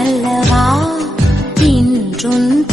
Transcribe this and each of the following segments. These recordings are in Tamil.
அல்லவா? இன்றும்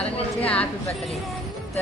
தலைமையிலே ஆப்பி பத்தலி இந்த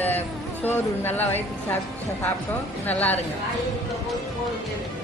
சோறு நல்லா வயிற்று சாப்பிட்டு சாப்பிட்டோம் நல்லா இருங்க.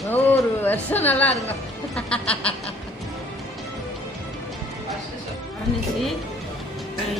நூறு வருஷம் நல்லா இருங்க. அருணிசி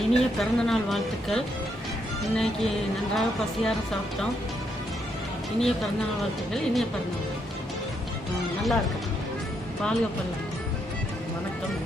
இனிய பிறந்தநாள் வாழ்த்துக்கள். இன்னைக்கு நன்றாக பசியார சாப்பிட்டோம். இனிய பிறந்தநாள் வாழ்த்துக்கள் இனிய பிறந்தநாள். நல்லா இருக்கும் வாழ்க பண்ணலாம் வணக்கம்.